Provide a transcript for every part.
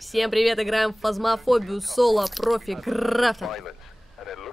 Всем привет, играем в Фазмофобию Соло Профи Графа.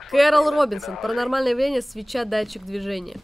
Кэрол Робинсон, паранормальное явление, свеча, датчик движения.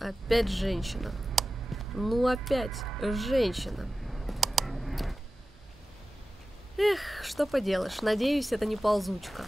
Опять женщина. Ну опять женщина. Эх, что поделаешь, надеюсь, это не ползучка.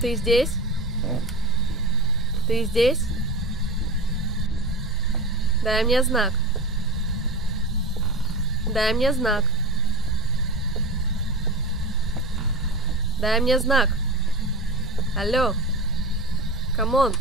Ты здесь? Ты здесь? Дай мне знак. Дай мне знак. Дай мне знак. Алло. Come on.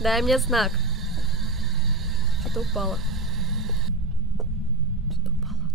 Дай мне знак. Что-то упало. Что-то упало.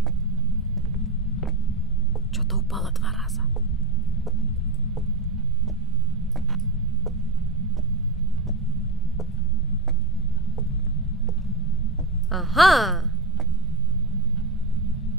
Что-то упало два раза. Ага!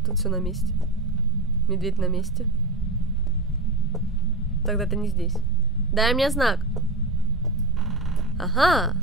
Тут все на месте. Медведь на месте. Тогда это не здесь. Дай мне знак. Ага.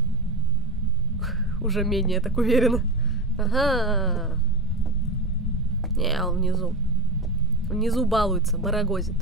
Уже менее так уверенно. Ага. Не, он внизу. Внизу балуется, барагозит.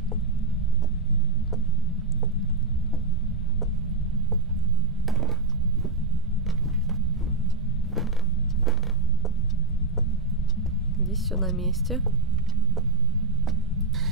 Здесь все на месте.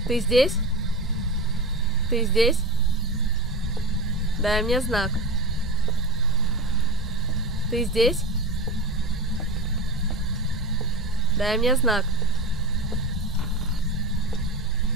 Ты здесь? Ты здесь? Дай мне знак. Ты здесь? Дай мне знак.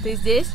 Ты здесь?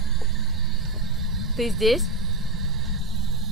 Ты здесь?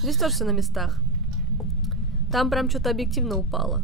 Здесь тоже все на местах. Там прям что-то объективно упало.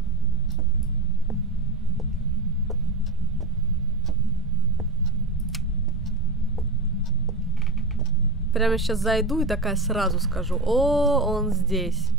Прямо сейчас зайду и такая сразу скажу. О, он здесь.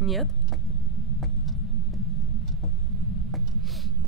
Нет.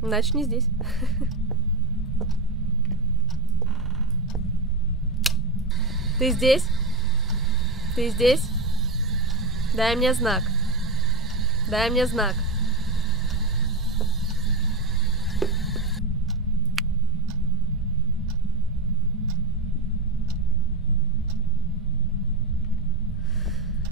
Значит, не здесь. Ты здесь? Ты здесь? Дай мне знак. Дай мне знак.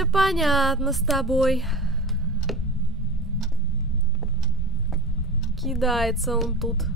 Все понятно с тобой. Кидается он тут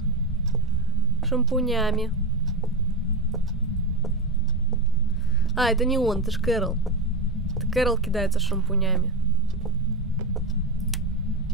шампунями. А, это не он, это ж Кэрол. Это Кэрол кидается шампунями.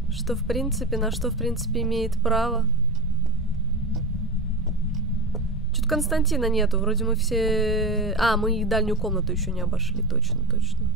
Что в принципе, на что в принципе имеет право. Чуть Константина нету, вроде мы все... А, мы и дальнюю комнату еще не обошли, точно, точно.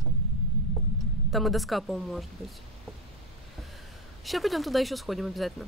Там и доска, по-моему, может быть. Сейчас пойдем туда еще сходим обязательно.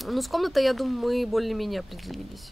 Ну, с комнатой, я думаю, мы более-менее определились.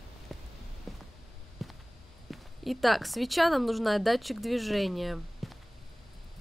Итак, свеча нам нужна, датчик движения.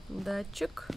Датчик.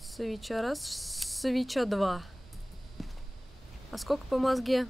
Свеча раз, свеча два. А сколько по мозге?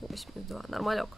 82. Нормалек.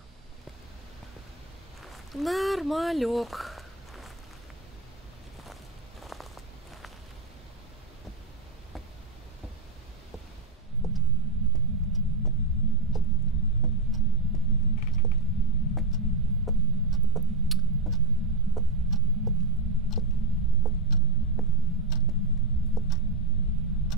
Нормалек.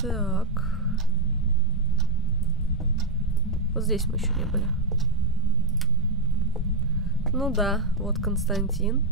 Так. Вот здесь мы еще не были. Ну да, вот Константин.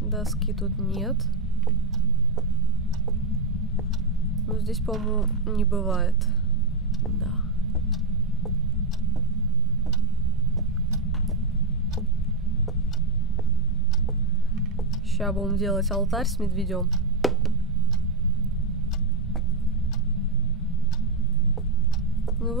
Доски тут нет. Ну, здесь, по-моему, не бывает. Да. Сейчас будем делать алтарь с медведем.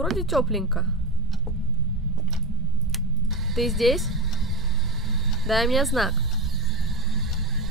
Вроде тепленько. Ты здесь? Дай мне знак.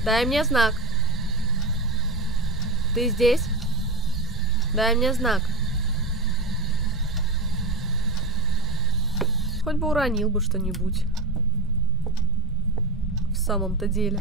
Дай мне знак. Ты здесь? Дай мне знак. Хоть бы уронил бы что-нибудь. В самом-то деле.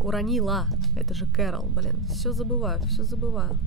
Уронила. Это же Кэрол, блин. Все забываю, все забываю.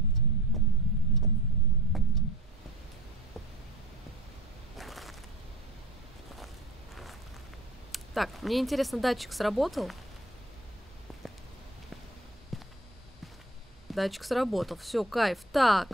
Так, мне интересно, датчик сработал? Датчик сработал. Все, кайф. Так.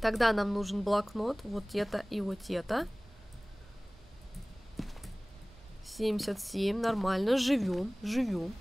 Тогда нам нужен блокнот. Вот это и вот это. 77, нормально. Живем, живем.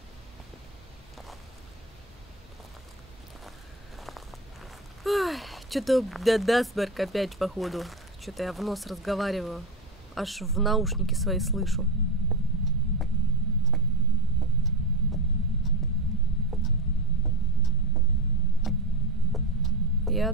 Что-то да Дасберг опять, походу. Что-то я в нос разговариваю. Аж в наушники свои слышу.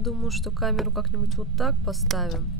Думаю, что камеру как-нибудь вот так поставим.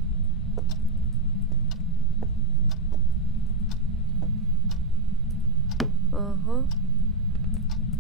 Ага.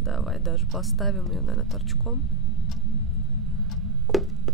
Давай даже поставим ее, наверное, торчком.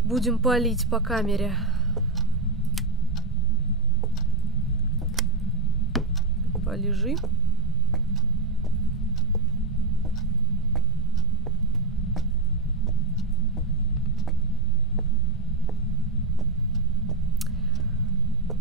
Будем палить по камере. Полежи.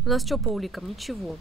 У нас что по уликам? Ничего.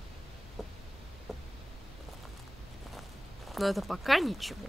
Но это пока ничего.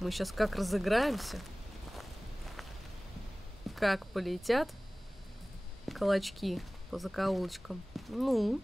Мы сейчас как разыграемся. Как полетят калачки по закоулочкам. Ну.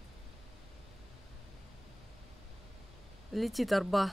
Летит арба.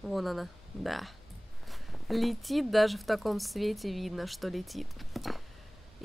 Вон она. Да. Летит, даже в таком свете видно, что летит.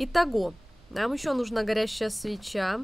Итого, нам еще нужна горящая свеча.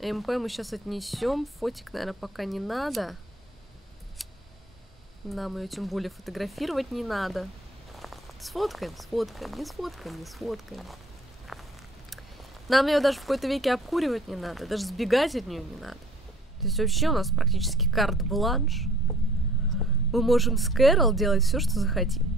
МП мы сейчас отнесем. Фотик, наверное, пока не надо. Нам ее тем более фотографировать не надо. Сфоткаем, сфоткаем, не сфоткаем, не сфоткаем. Нам ее даже в какой-то веке обкуривать не надо, даже сбегать от нее не надо. То есть вообще у нас практически карт-бланш. Мы можем с Кэрол делать все, что захотим.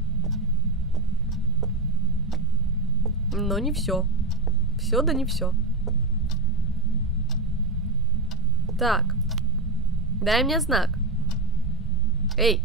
Но не все. Все да не все. Так. Дай мне знак. Эй.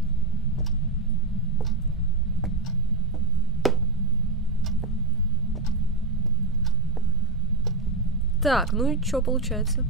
Так, ну и что получается?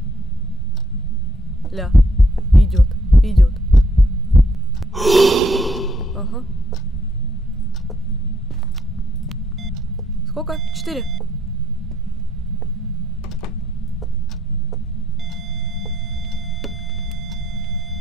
Ля. Идет, идет. Ага. Сколько? Четыре.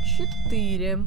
Четыре.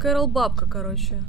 Кэрол бабка, короче.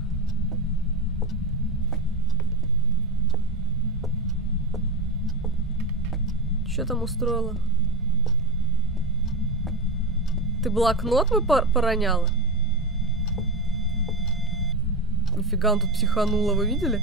Что там устроила? Ты блокнот мы пор пороняла? Нифига, он тут психанула, вы видели?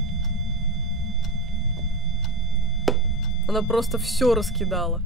Она просто все раскидала.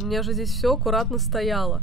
У меня же здесь все аккуратно стояло.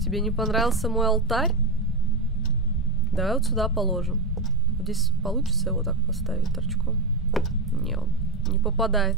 Тебе не понравился мой алтарь? Давай вот сюда положим. Здесь получится его так поставить торчком? Не, он не попадает.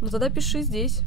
Ну тогда пиши здесь.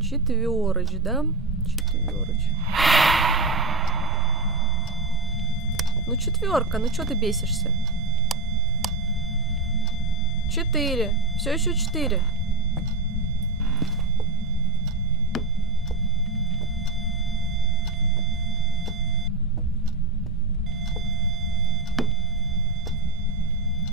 Четверыч, да? Четверыч. Ну четверка, ну что ты бесишься? Четыре. Все еще четыре.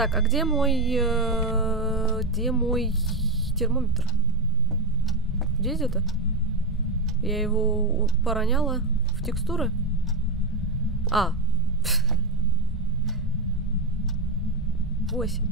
Так, а где мой... Э, где мой термометр? Где это? Я его пороняла в текстуры? А. Восемь.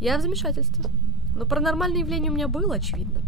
Я в замешательстве. Но паранормальное явление у меня было, очевидно.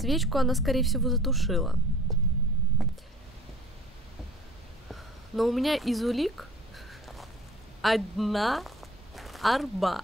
Свечку она, скорее всего, затушила. Но у меня из улик одна арба.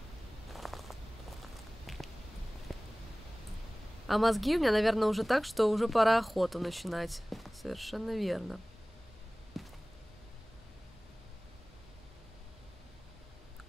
А мозги у меня, наверное, уже так, что уже пора охоту начинать. Совершенно верно.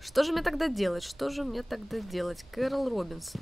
Что же мне тогда делать? Что же мне тогда делать? Кэрол Робинсон.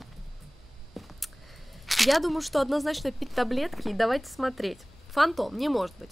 Я думаю, что однозначно пить таблетки и давайте смотреть. Фантом не может быть.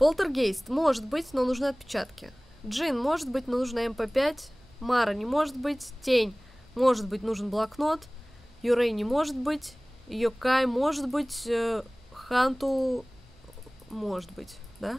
Полтергейст может быть, но нужны отпечатки. Джин может быть, но нужна МП5. Мара не может быть. Тень может быть, нужен блокнот. Юрей не может быть. Йокай может быть. Э, Ханту может быть, да?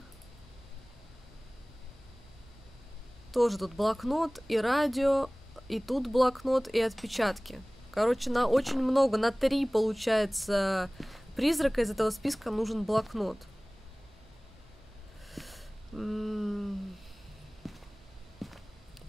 Тоже тут блокнот и радио, и тут блокнот и отпечатки. Короче, на очень много, на три, получается, призрака из этого списка нужен блокнот.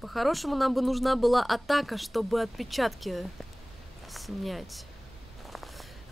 По-хорошему, нам бы нужна была атака, чтобы отпечатки снять.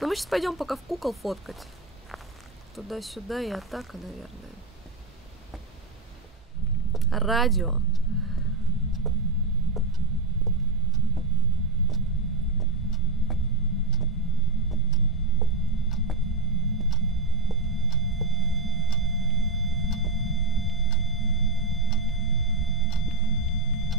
Но мы сейчас пойдем пока в кукол фоткать. Туда-сюда и атака, наверное. Радио.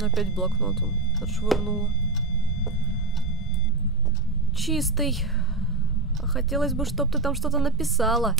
Опять блокнот он отшвырнула. Чистый. А хотелось бы, чтобы ты там что-то написала.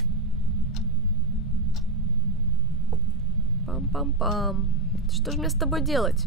Пам-пам-пам. Что же мне с тобой делать?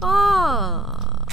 А, -а,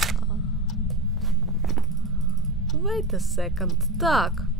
а Wait a second. Так.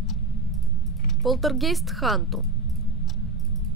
Полтергейст Ханту.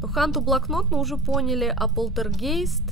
Ну, Ханту блокнот мы уже поняли, а полтергейст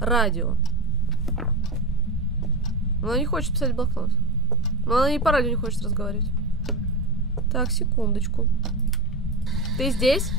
радио. Но она не хочет писать блокнот. Но она и по радио не хочет разговаривать. Так, секундочку. Ты здесь?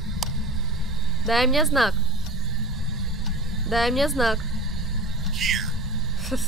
Дай мне знак. Дай мне знак.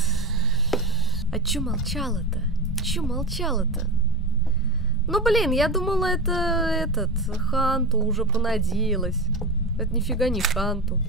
А чё молчала-то? Чё молчала-то? Ну, блин, я думала, это этот, Ханту уже понадеялась. Это нифига не Ханту.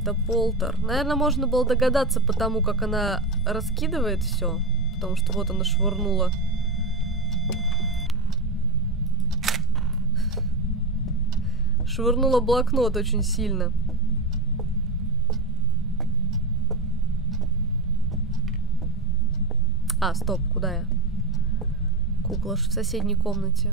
Это Полтер. Наверное, можно было догадаться по тому, как она раскидывает все. Потому что вот она швырнула. Швырнула блокнот очень сильно. А, стоп, куда я? Кукла в соседней комнате.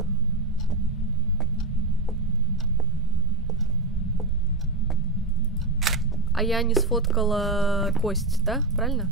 А я не сфоткала кость, да? Правильно?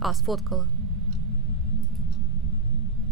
А, сфоткала.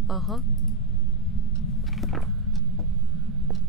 Ага.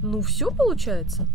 Ну, все получается.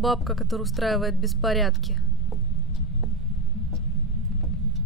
Бабка, которая устраивает беспорядки.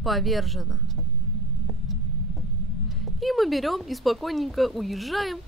Повержена. И мы берем и спокойненько уезжаем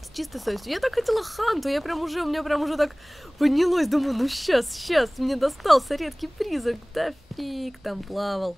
с чистой совестью. Я так хотела ханту, я прям уже, у меня прям уже так поднялось, думаю, ну сейчас, сейчас, мне достался редкий призрак. Да фиг там плавал.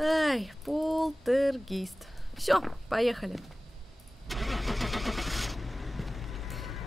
Ай, полтергейст. Все, поехали.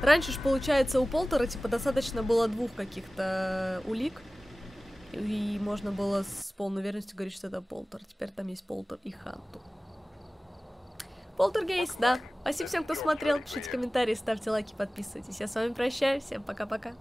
Раньше ж, получается, у Полтера, типа, достаточно было двух каких-то улик. И можно было с полной уверенностью говорить, что это Полтер. Теперь там есть Полтер и Ханту. Полтергейст, да. Спасибо всем, кто смотрел. Пишите комментарии, ставьте лайки, подписывайтесь. Я с вами прощаюсь. Всем пока-пока.